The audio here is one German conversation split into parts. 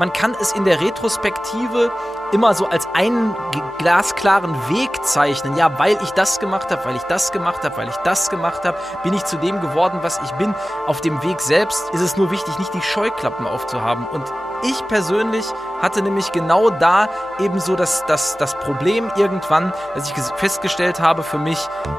man kann es in der Retrospektive immer so als einen glasklaren Weg zeichnen. Ja, weil ich das gemacht habe, weil ich das gemacht habe, weil ich das gemacht habe, bin ich zu dem geworden, was ich bin. Auf dem Weg selbst ist es nur wichtig, nicht die Scheuklappen aufzuhaben. Und ich persönlich hatte nämlich genau da eben so das, das, das Problem irgendwann, dass ich festgestellt habe für mich,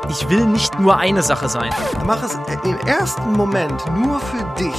ich will nicht nur eine Sache sein. Mach es im ersten Moment nur für dich.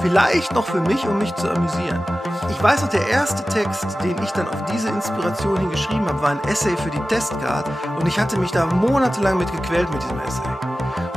Vielleicht noch für mich, um mich zu amüsieren. Ich weiß noch, der erste Text, den ich dann auf diese Inspiration hin geschrieben habe, war ein Essay für die Testcard und ich hatte mich da monatelang mit gequält mit diesem Essay.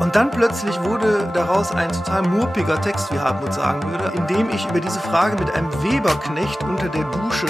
Und dann plötzlich wurde daraus ein total murpiger Text, wie Hartmut sagen würde, in dem ich über diese Frage mit einem Weberknecht unter der Dusche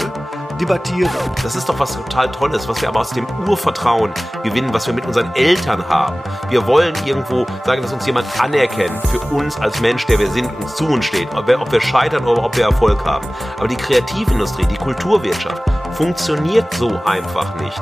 debattiere. Das ist doch was total Tolles, was wir aber aus dem Urvertrauen gewinnen, was wir mit unseren Eltern haben. Wir wollen irgendwo sagen, dass uns jemand anerkennt für uns als Mensch, der wir sind, uns zu uns steht, ob wir, ob wir scheitern oder ob wir Erfolg haben. Aber die Kreativindustrie, die Kulturwirtschaft funktioniert so einfach nicht.